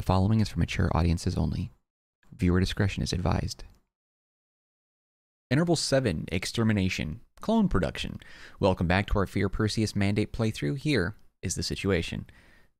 The following is for mature audiences only. Viewer discretion is advised. Interval 7 Extermination Clone Production. Welcome back to our Fear Perseus Mandate playthrough. Here is the situation.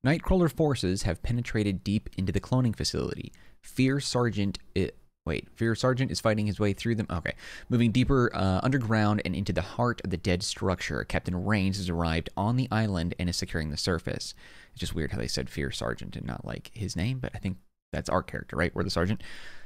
Nightcrawler forces have penetrated deep into the cloning facility. Fear Sergeant. Uh, i wait, Fear Sergeant is fighting his way through them. Okay. Moving deeper uh, underground and into the heart of the dead structure. Captain Rains has arrived on the island and is securing the surface. It's just weird how they said Fear Sergeant and not like his name, but I think that's our character, right? We're the sergeant.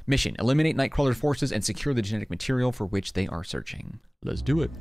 Mission Eliminate Nightcrawler forces and secure the genetic material for which they are searching. Let's do it.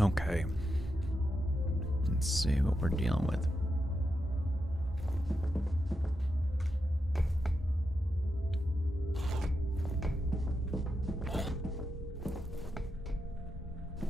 Okay. Let's see what we're dealing with.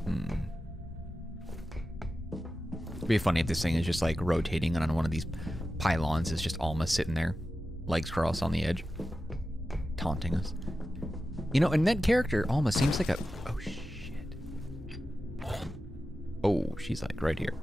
Hmm. It'd be funny if this thing is just like rotating and on one of these pylons is just Alma sitting there, legs crossed on the edge, taunting us. You know, and that character, Alma, seems like a... Oh, shit. Oh, she's like right here.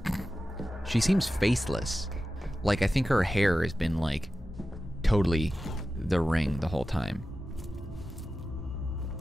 She seems faceless. Like, I think her hair has been like totally the ring the whole time.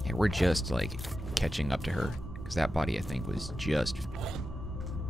Yeah, we're just like catching up to her because that body, I think, was just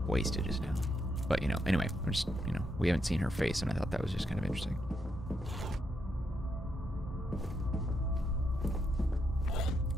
wasted just now. But, you know, anyway, I'm just, you know, we haven't seen her face, and I thought that was just kind of interesting.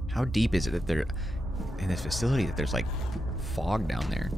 How deep is it that they're in this facility that there's like fog down there?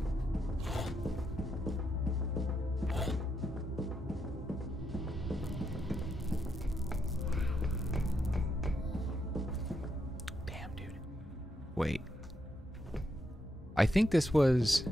I think this was...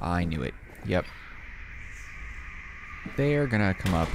I knew it. Yep. They're gonna come up.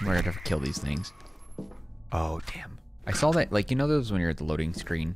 We're gonna have to kill these things. Oh, damn. I saw that, like, you know those when you're at the loading screen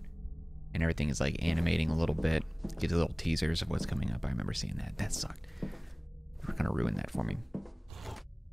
and everything is, like, animating a little bit? Gives little teasers of what's coming up. I remember seeing that. That sucked. They were gonna ruin that for me. I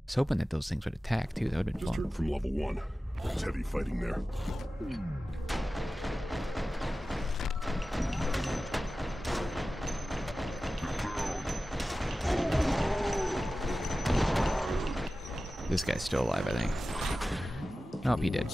was hoping that those things would attack, too. That would've been Just fun. heard from level one. There's heavy fighting there. This guy's still alive, I think. Nope, he did.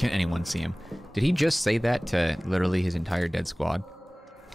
Can anyone see him? Did he just say that to literally his entire dead squad?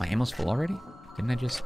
My ammo's full already? Didn't I just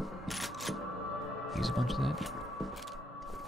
use a bunch of that?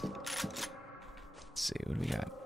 Let's see, what do we got?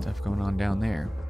Stuff going on down there.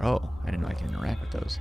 Oh, I didn't know I could interact with those.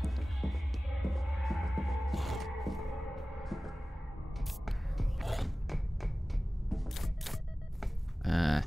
Uh,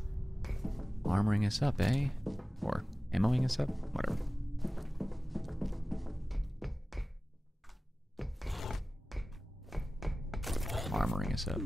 armoring us up, eh? Or ammoing us up? Whatever. Us up.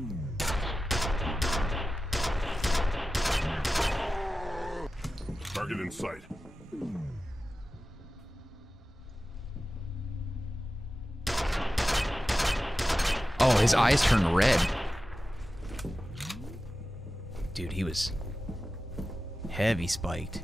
Target in sight. Oh, his eyes turn red. Dude, he was heavy spiked.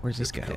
Where's this guy?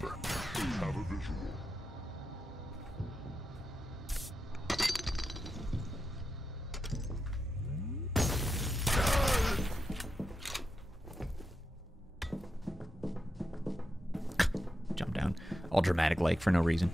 Dramatic like for no reason.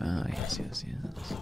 Ah, yes, yes, yes.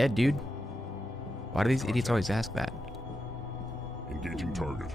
Dead, dude. Why do these idiots always ask that? Engaging target.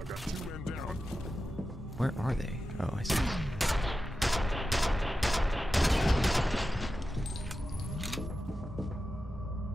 I got two men down. Where are they? Oh, I see.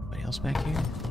Anybody else back here?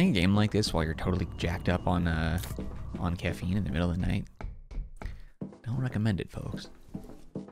Playing a game like this while you're totally jacked up on uh, on caffeine in the middle of the night. Don't recommend it, folks.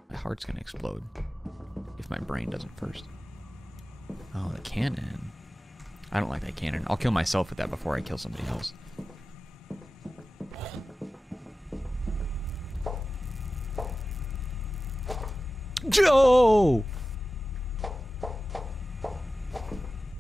My heart's gonna explode if my brain doesn't first. Oh, the cannon. I don't like that cannon. I'll kill myself with that before I kill somebody else. Joe!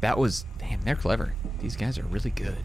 That was damn, they're clever. These guys are really good.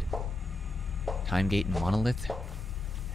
Timegate and Monolith,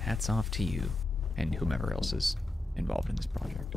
hats off to you and whomever else is involved in this project.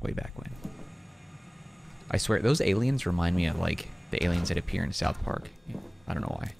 Way back when. I swear, those aliens remind me of like the aliens that appear in South Park. I don't know why.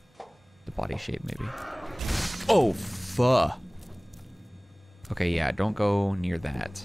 The body shape, maybe. Oh, fuh. Okay, yeah, don't go near that.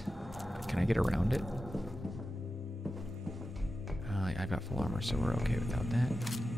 Can I get around it? Uh, I've got full armor, so we're okay without that.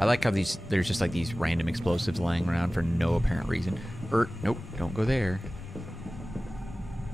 I like how these there's just like these random explosives lying around for no apparent reason. Er, nope, don't go there.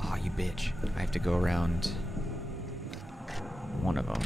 Oh, you bitch. I have to go around one of them.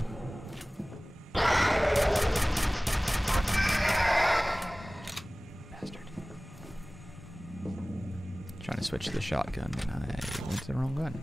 Bastard. Trying to switch to the shotgun, and I went to the wrong gun.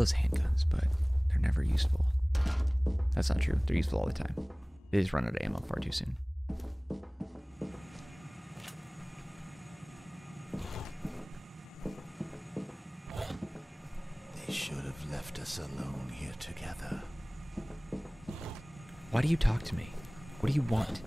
Those handguns, but they're never useful. That's not true. They're useful all the time. They just run out of ammo far too soon. They should have left us alone here together. Why do you talk to me? What do you want?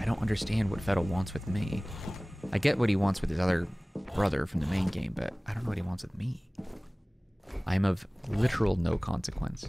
I don't understand what Fettel wants with me. I get what he wants with his other brother from the main game, but I don't know what he wants with me. I'm of literal no consequence.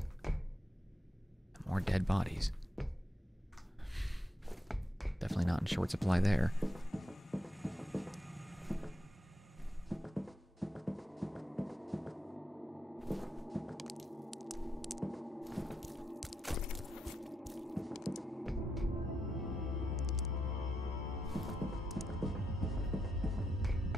More dead bodies. Definitely not in short supply there.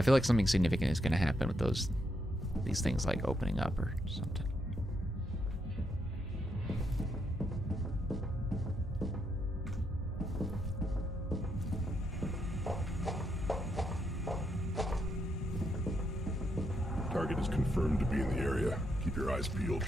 I feel like something significant is going to happen with those these things like opening up or something. Target is confirmed to be in the area. Keep your eyes peeled.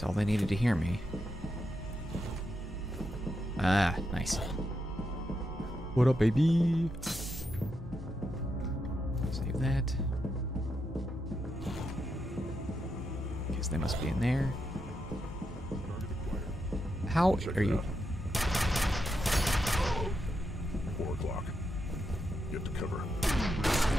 That's all they needed to hear me. Ah, nice. What up, baby? Save that. Guess they must be in there. How are you?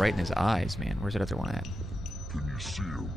right in his eyes, man. Where's that other one at? Can you see him?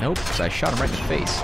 Nope, because I shot him right in the face.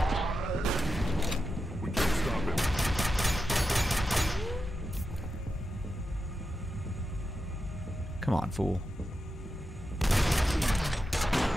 Come on, fool.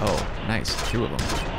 Oh, nice. Two of them.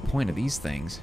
The point of these things?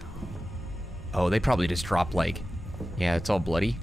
Oh, they probably just drop like... Yeah, it's all bloody.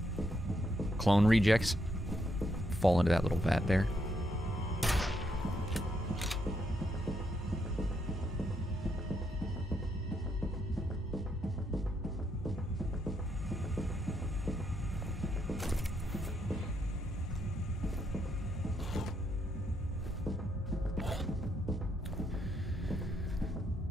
Clone rejects fall into that little vat there.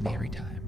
Me every time.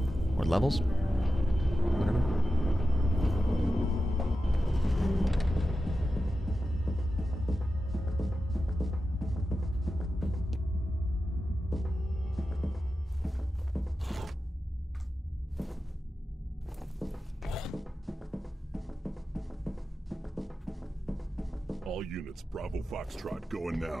Units, Bravo Foxtrot, going now.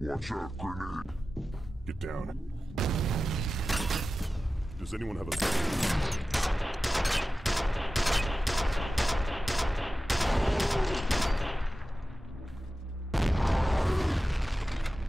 Watch out, grenade. Get down. Does anyone have a...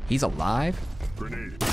He's alive? Grenade.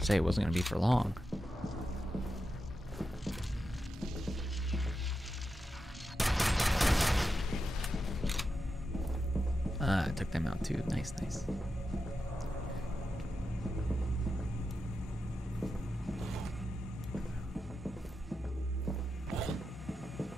Say it wasn't gonna be for long. I took them out too. Nice, nice.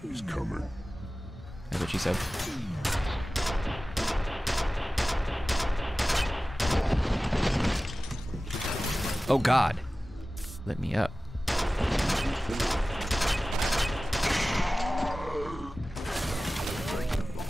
He's coming. That's what she said. Oh God! Let me up.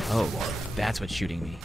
Oh, that's what's shooting me.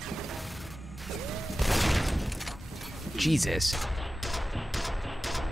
Jesus.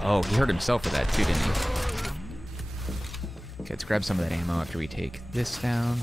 Oh, he hurt himself with that too, didn't he? Okay, let's grab some of that ammo after we take this down.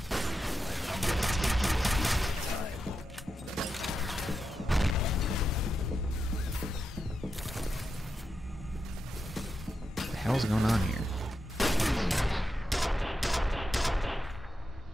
What the hell's going on here?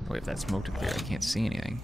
Boy, if that smoke up there, I can't see anything.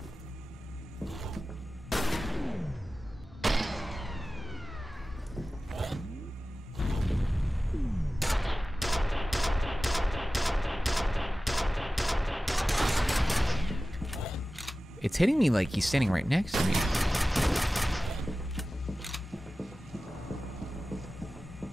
Hitting me like he's standing right next to me.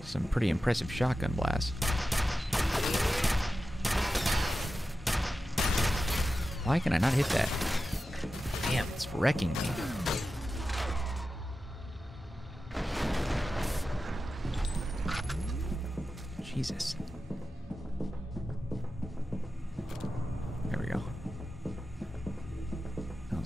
Some pretty impressive shotgun blasts. Why can I not hit that? Damn, it's wrecking me.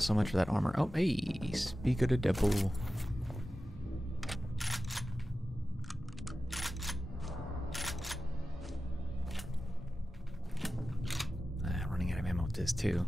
So much for that armor. Oh, hey, speak of the devil. Ah, running out of ammo with this too.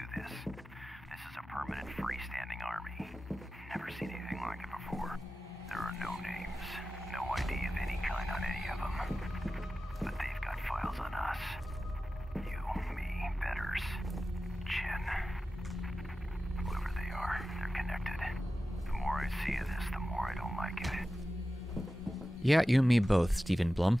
Yeah, you and me both, Stephen Blum.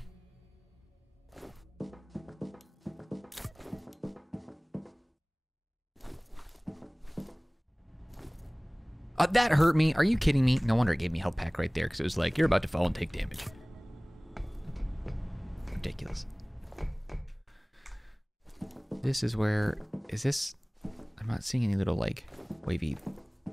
Uh, that hurt me. Are you kidding me? No wonder it gave me health pack right there, because it was like, you're about to fall and take damage. Ridiculous. This is where... Is this... I'm not seeing any little, like, wavy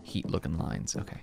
heat-looking lines. Okay.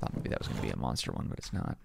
Thought maybe that was going to be a monster one, but it's not.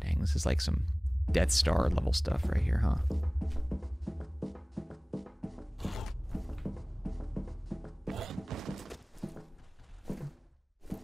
Dang, this is like some Death Star level stuff right here, huh?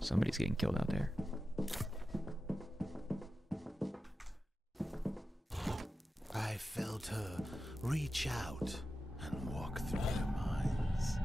Somebody's getting killed out there. I felt her reach out walk through their minds.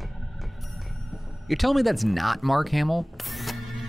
You're telling me that's not Mark Hamill?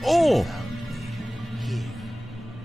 Oh! Here,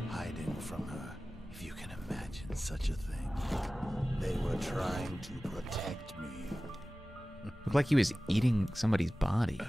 hiding from her, if you can imagine such a thing. They were trying to protect me. Looked like he was eating somebody's body.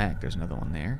Back. There's another one there.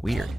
Weird.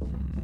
Hmm.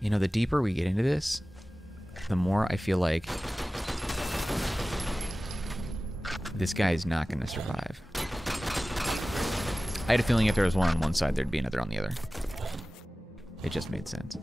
You know, the deeper we get into this, the more I feel like this guy is not going to survive. I had a feeling if there was one on one side, there'd be another on the other. It just made sense.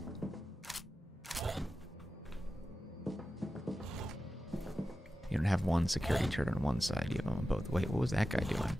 You don't have one security turret on one side, you have them on both. Wait, what was that guy doing?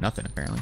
Nothing, apparently.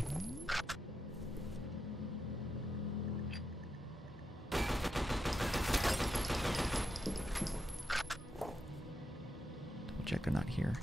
Check they're not here.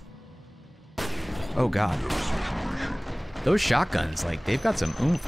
Oh god. Those shotguns, like, they've got some oomph?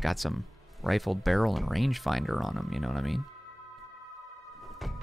Got some rifled barrel and rangefinder on them, you know what I mean?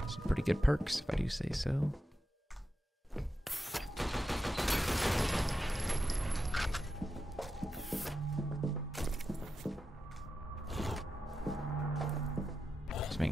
Some pretty good perks, if I do say so.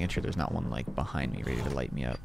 Making sure there's not one like behind me ready to light me up.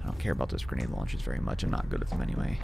I don't care about those grenade launchers very much. I'm not good at them anyway.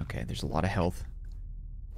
Okay, there's a lot of health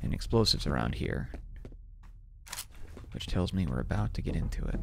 and explosives around here. Which tells me we're about to get into it.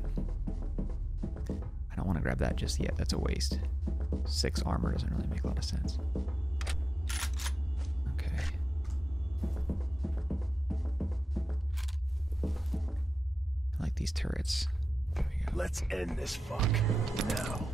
I don't want to grab that just yet. That's a waste. Six armor doesn't really make a lot of sense. Okay. I like these turrets. There we go. Let's end this fuck now.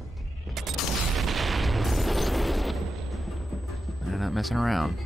I'm not messing around.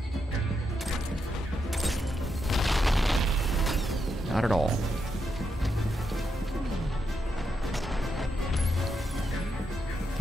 Not at all.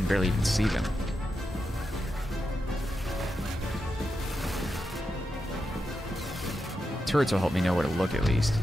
Barely even see them. Turrets will help me know where to look at least.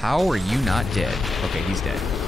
How are you not dead? Okay, he's dead.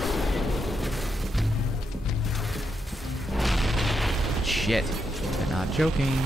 Shit. They're not joking.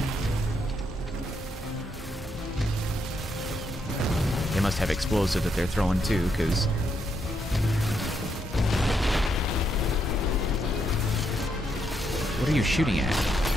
They must have explosive that they're throwing too, because... What are you shooting at?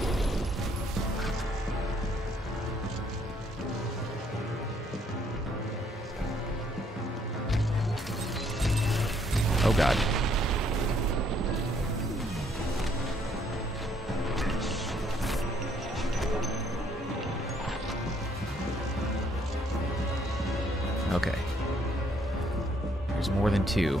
Two.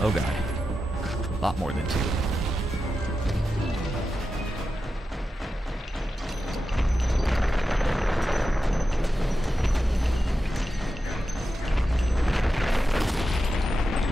Oh god. A lot more than two.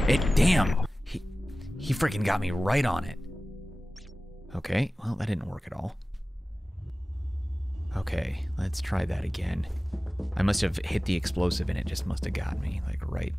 It damn. He he freaking got me right on it. Okay, well that didn't work at all. Okay, let's try that again. I must have hit the explosive and it just must have got me, like right.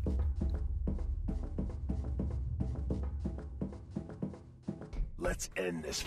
Let's end this.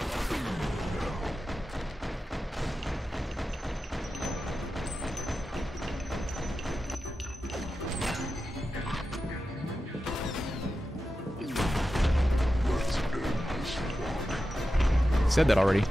Said that already.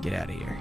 Get out of here.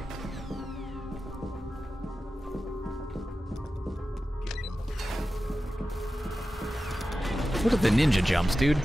Look at the ninja jumps, dude.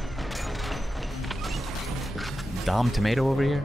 Dom Tomato over here.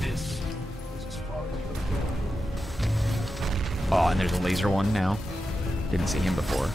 This is as far as. Oh, and there's a laser one now. Didn't see him before.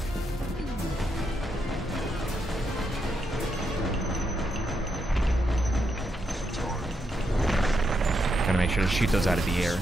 Shoot those out of the air.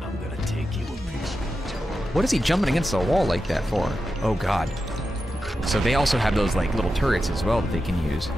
I'm gonna take you a piece of the toy. What is he jumping against the wall like that for? Oh god. So they also have those like little turrets as well that they can use.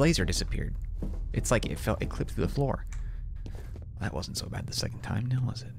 Laser disappeared. It's like it felt it clipped through the floor. That wasn't so bad the second time, now was it?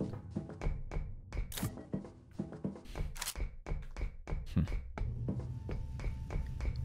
Hmm.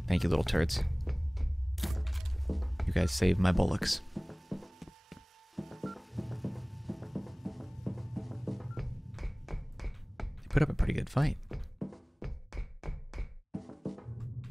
Thank you, little turds. You guys saved my bullocks. They put up a pretty good fight.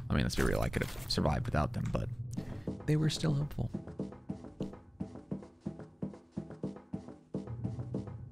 I mean, let's be real, I could have survived without them, but they were still helpful.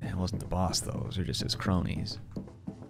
It wasn't the boss, though. Those are just his cronies.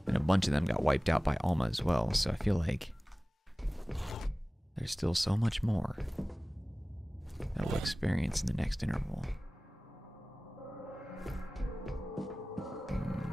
And a bunch of them got wiped out by Alma as well, so I feel like there's still so much more that we'll experience in the next interval. Hmm.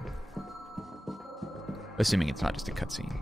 Assuming it's not just a cutscene.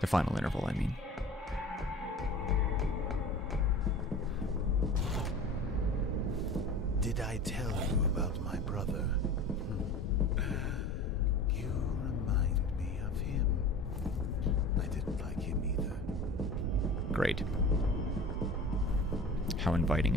The final interval, I mean.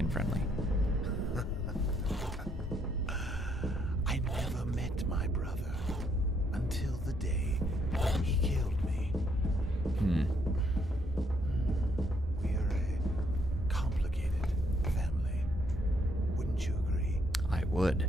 Friendly. I never met my brother until the day he killed me. Hmm. We are a complicated family. Wouldn't you agree? I would.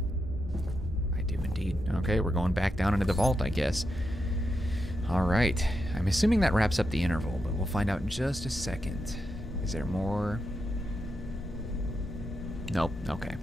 I do indeed. Okay, we're going back down into the vault, I guess. All right. I'm assuming that wraps up the interval, but we'll find out in just a second. Is there more? Nope. Okay.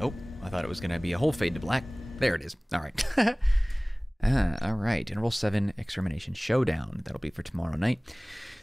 Oh, I thought it was going to be a whole fade to black. There it is. All right. ah, all right. Interval 7 Extermination Showdown. That'll be for tomorrow night.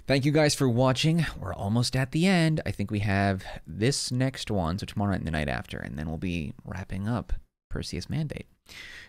Thank you guys for watching. We're almost at the end. I think we have this next one, so tomorrow night and the night after, and then we'll be wrapping up Perseus Mandate.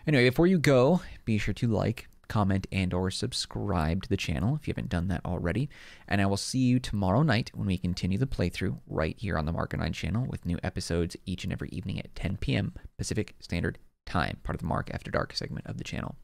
Anyway, before you go, be sure to like, comment, and or subscribe to the channel if you haven't done that already. And I will see you tomorrow night when we continue the playthrough right here on the Marcanine channel with new episodes each and every evening at 10 p.m. Pacific Standard time, part of the Mark After Dark segment of the channel.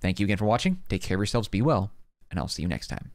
Thank you again for watching. Take care of yourselves, be well, and I'll see you next time.